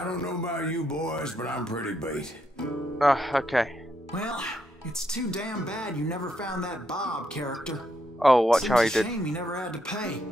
I don't know about you boys, but I'm pretty beat. Ah, okay. Well, it's too damn bad you never found that Bob character. Oh, watch Seems how he did. shame he never had to pay.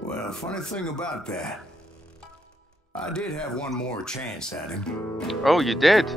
Well, funny thing about that, I did have one more chance at him. Oh, you did.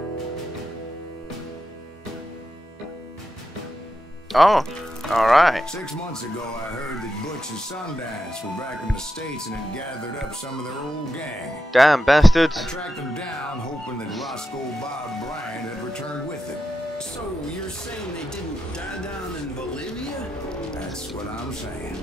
Oh, alright. Six months ago, I heard that Butch and Sundance were back in the States and had gathered up some of their old gang. Damn bastards. I tracked them down, hoping that Roscoe Bob Bryant had returned with them. So you're saying they didn't die down in Bolivia? That's what I'm saying.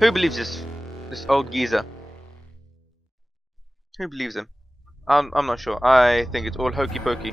Who believes this? This old geezer. Who believes him? I'm, I'm not sure. I think it's all hokey pokey.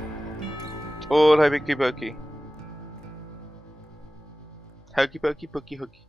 It's all hokey pokey. Hokey pokey pokey hokey.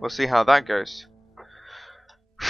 We'll see how that goes.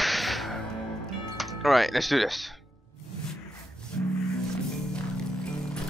Alright, let's do this.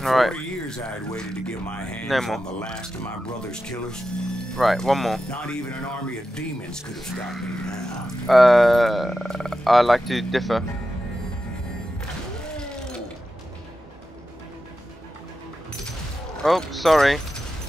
Alright, years, I had waited to get my hands No more. on the last of my brother's killers. right, one more. Not even an army of demons could have stopped me now. Uh, I like to differ. Oh, sorry.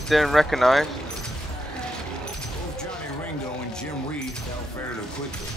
Didn't recognize. Both Johnny Ringo and Jim Reed fell fairly quickly.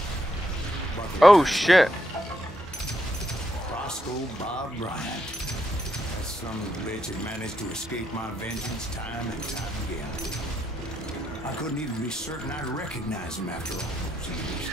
Oh, shit. Roscoe Bob Bryant. That son of a bitch had managed to escape my vengeance time and time again. I couldn't even be certain I'd recognize him after all those years.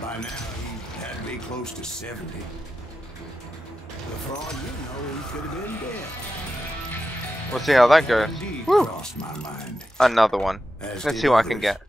By now, he had to be close to 70. But for all you know, he could have been dead. We'll see how that goes. Woo. my mind. Another one. As Let's see what I can get.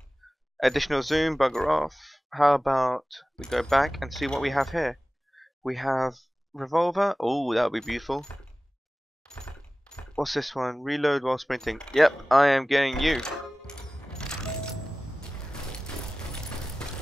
Additional zoom, bugger off. How about we go back and see what we have here? We have revolver. Oh, that would be beautiful. What's this one? Reload while sprinting. Yep, I am getting you.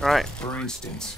Alright, For instance,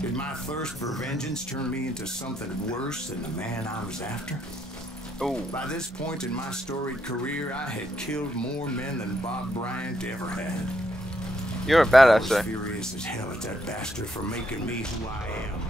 did my thirst for vengeance turn me into something worse than the man I was after? Oh, By this point in my storied career, I had killed more men than Bob Bryant ever had. you're a badass, was sir. furious as hell at that bastard for making me who I am.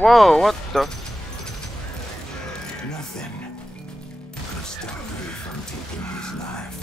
Whoa, what the? Nothing could stop me from taking his life.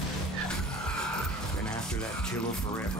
Been after that killer forever.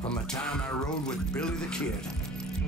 From the time I rode with Billy the Kid.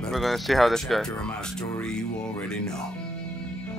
But We're gonna see how this goes. chapter of my story you already know.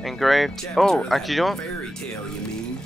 Engraved. Chapter Oh, actually, you know what? Fairy tale, you mean?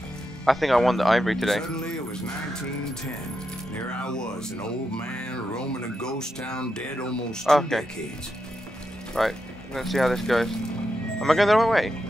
I think I won the ivory today. Suddenly it was 1910. There I was, an old man roaming a ghost town dead almost two Okay. decades. Right, let's see how this goes. Am I going the right way?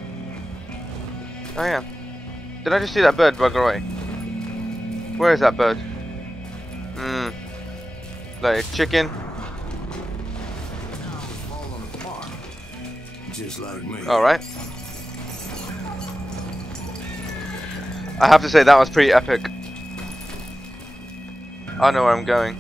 I am. Did I just see that bird bugger away? Where is that bird? Hmm. Like a chicken? Now I was falling apart. Just like me. Alright. I have to say that was pretty epic. I know where I'm going.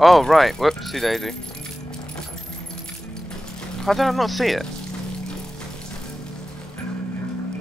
Oh right, whoopsie daisy. How did I not see it?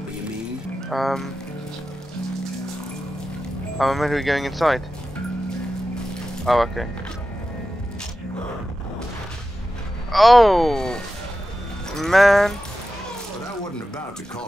What you mean? Um, am I meant to be going inside? Oh, okay. Oh,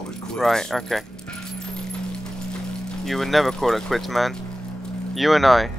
it quits. Right, okay. You would never call it quits, man. You and I.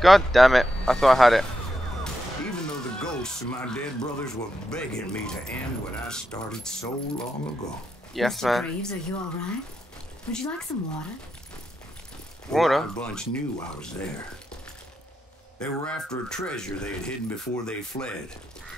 God damn it. I thought I had it. Even though the ghosts of my dead brothers were begging me to end what I started so long ago. Yes, Mr. man. Greaves, are you alright? Would you like some water? Water? Wild bunch knew I was there. They were after a treasure they had hidden before they fled,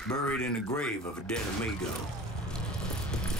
buried in the grave of a dead amigo.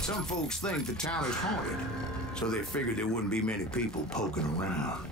Some folks think the town is haunted, so they figured there wouldn't be many people poking around.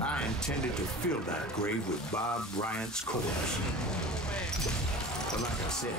I intended to fill that grave with Bob Bryant's corpse. But like I said,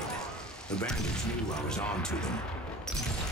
the bandits knew I was on to them.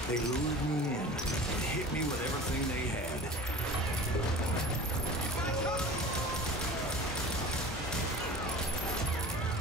They lured me in and hit me with everything they had.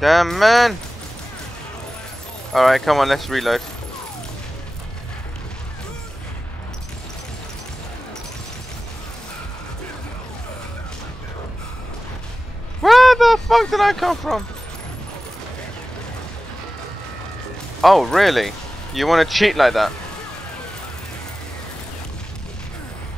Damn man! Alright, come on, let's reload. Where the fuck did I come from? Oh, really? You want to cheat like that?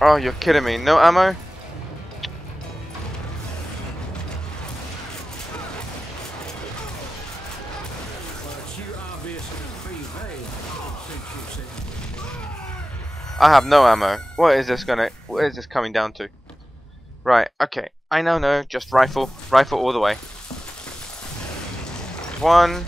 Oh, you're kidding me. No ammo? I have no ammo. What is this gonna? What is this coming down to? Right. Okay. I now know. No. Just rifle. Rifle all the way. One.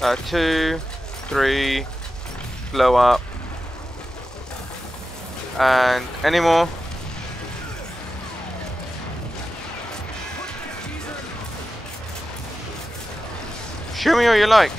Uh, two. Three. Blow up. And any more? Shoot me all you like.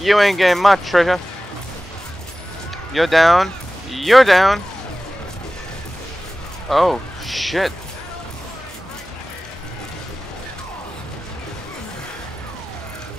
You ain't getting my treasure. You're down. You're down. Oh, shit.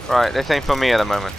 Right, this ain't for me at the moment.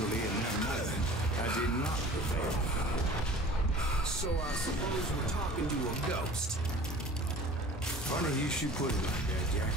Actually, in that moment, I did not prevail. So I suppose we're talking to a ghost. Funny you should put it like that, Jack.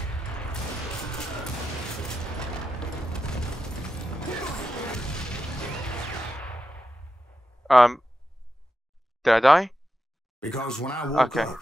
Um, did I die? Because when I woke Okay. up,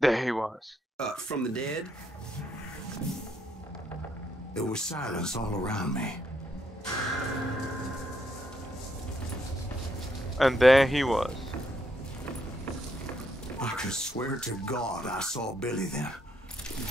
There he was. Uh, from the dead? there was silence all around me. And there he was. I could swear to God I saw Billy then.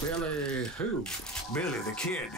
Billy who? Billy, the kid.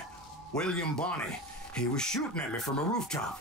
William Bonney. He was shooting at me from a rooftop.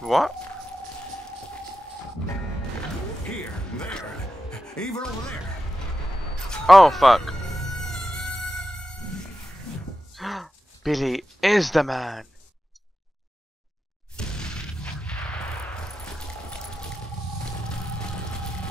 What? Here, there, even over there. Oh, fuck. Billy is the man.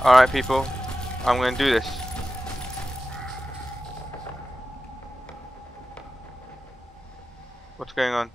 Alright, people. I'm gonna do this. What's going on?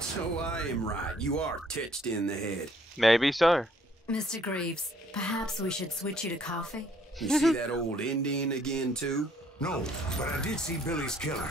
So I am right. You are titched in the head. Maybe so. Mr. Greaves, perhaps we should switch you to coffee? You see that old Indian again, too? No, but I did see Billy's killer,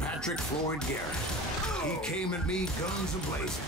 Patrick Floyd Garrett. He came at me guns ablazing.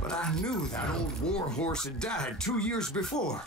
But I knew that old war horse had died two years before.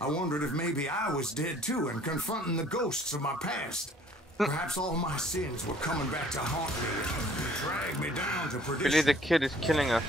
I wondered if maybe I was dead too and confronting the ghosts of my past. Perhaps all my sins were coming back to haunt me and drag me down to Billy the kid is killing us.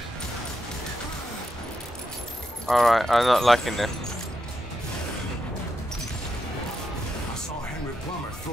Alright, I'm not liking this.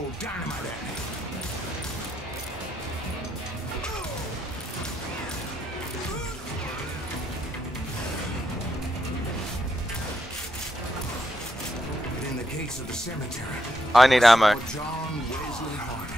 Throw dynamite at me. In the gates of the cemetery, I need ammo. John Wesley Hardin,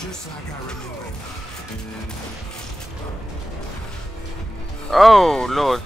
just like I remember. Oh, Lord.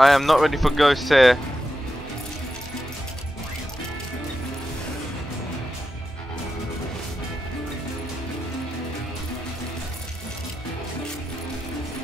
I am not ready for ghosts here.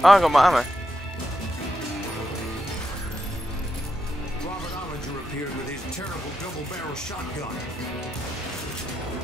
Oh, I got my ammo. Robert Olinger appeared with his terrible double-barrel shotgun.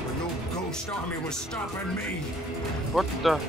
But no ghost army was stopping me. What the?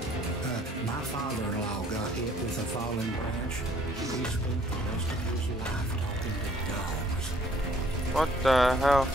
Uh, my father-in-law got hit with a fallen branch. He spent the rest of his life talking to dogs. What the hell?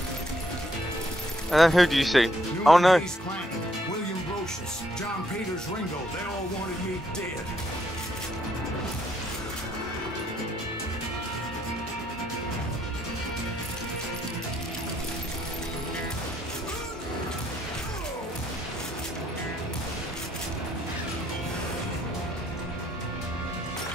And then who do you see? New Oh no. Clanton, William Brocius, Judas, John Peters, Ringo, they all wanted me dead.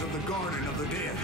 Guardians of the Garden of the Dead.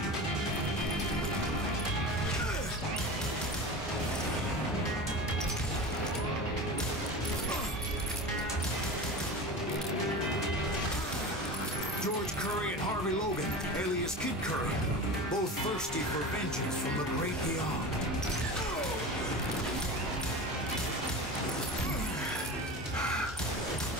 George Curry and Harvey Logan, alias Kid Curry, both thirsty for vengeance from the great beyond.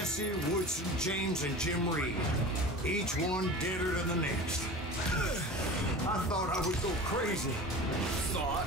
Jesse, Woodson, James, and Jim Reed. Each one deader than the next. I thought I would go crazy. Thought?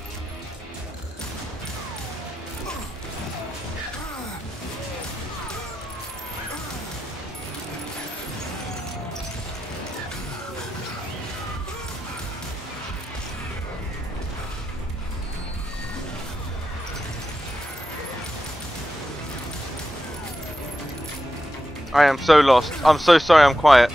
I am so lost. I'm so sorry I'm quiet.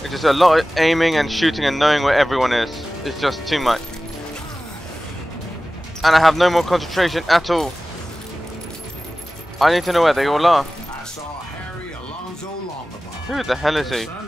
It's just a lot of aiming and shooting and knowing where everyone is. It's just too much. And I have no more concentration at all. I need to know where they all are. I saw Harry Who the hell is he? Like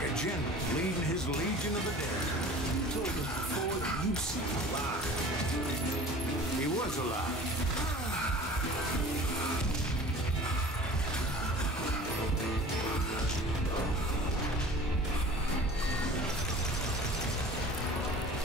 a general leading his legion of the dead. Told us before that you see alive. He was alive.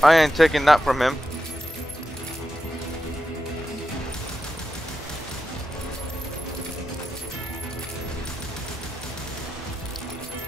I ain't taking that from him.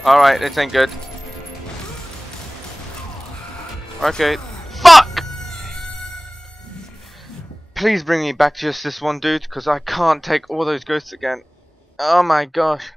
Alright, this ain't good. Okay. Fuck! Please bring me back to just this one dude, because I can't take all those ghosts again. Oh my gosh.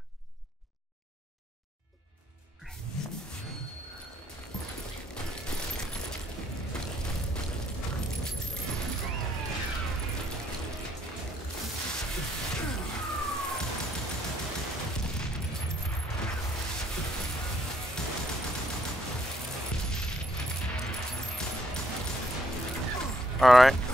Alright.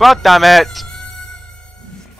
God damn it!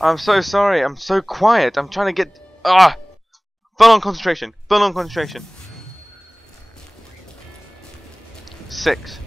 I'm so sorry. I'm so quiet. I'm trying to get ah full on concentration. Full on concentration. Six.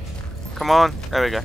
Come on. There we go.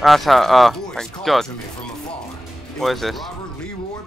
That's how. Oh, thank God. to me from afar. It What is this?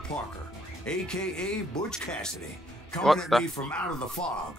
Parker, aka Butch Cassidy, coming What at the- me from out of the fog.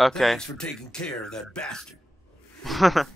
Okay. Thanks for taking care of that bastard.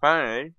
Finally.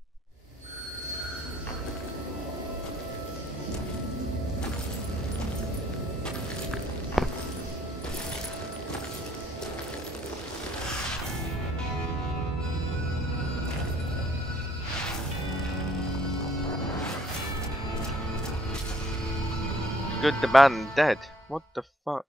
Good, the bad, and dead. What the fuck?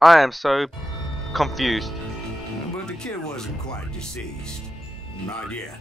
I am so confused. But the kid wasn't quite deceased. Not yet.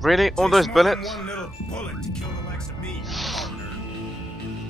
Really? All those Takes more than bullets? Bullet to kill the likes of me.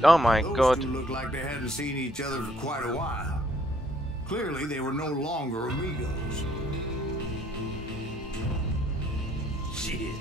Oh my Those god. looked like they hadn't seen each other for quite a while. Clearly, they were no longer amigos. Shit.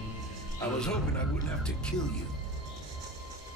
I was hoping I wouldn't have to kill you.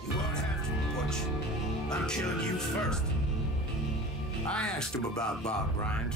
You won't have to, Butch. I'm killing you first. I asked them about Bob Bryant,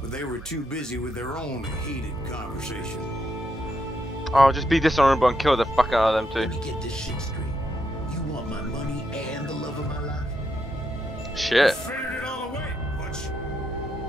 but they were too busy with their own heated conversation. Oh, just be dishonorable and kill the fuck out of them Let too. me get this shit straight. You want my money and the love of my life? Shit. Figured it all away, Butch.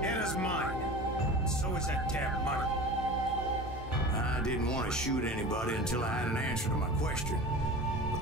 Anna's mine. So is that damn money. I didn't want to shoot anybody until I had an answer to my question.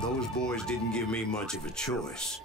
Those boys didn't give me much of a choice.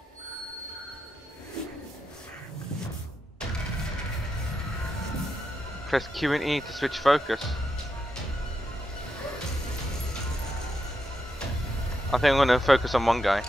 Press Q and E to switch focus. I think I'm gonna focus on one guy.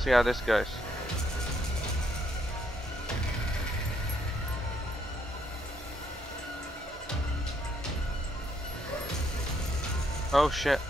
See how this goes. Oh shit.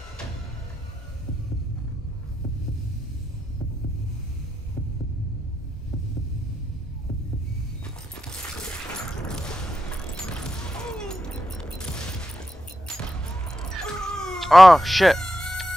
Oh shit.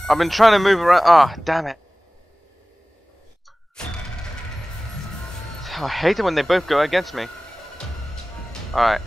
I've been trying to move around. Ah, damn it. I hate it when they both go against me. Alright.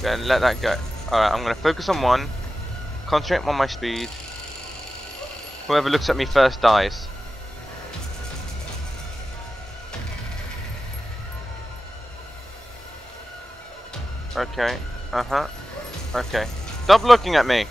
Then let that go. Alright, I'm gonna focus on one. Concentrate on my speed. Whoever looks at me first dies. Okay. Uh-huh. Okay. Stop looking at me.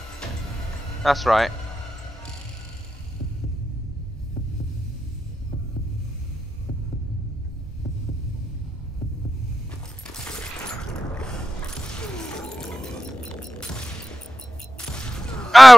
That's right.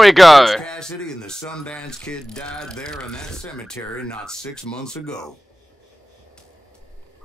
There we go. Cassidy and the Sundance Kid died there in that cemetery not six months ago.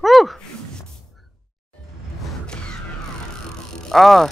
Whew. Ah.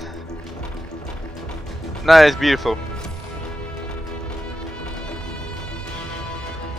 That is beautiful.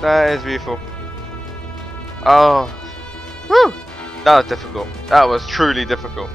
That is beautiful. Oh. Whew. That was difficult. That was truly difficult.